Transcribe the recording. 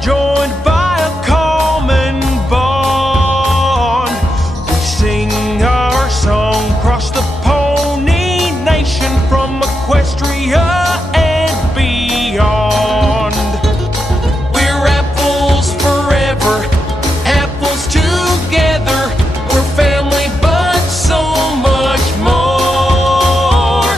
joined by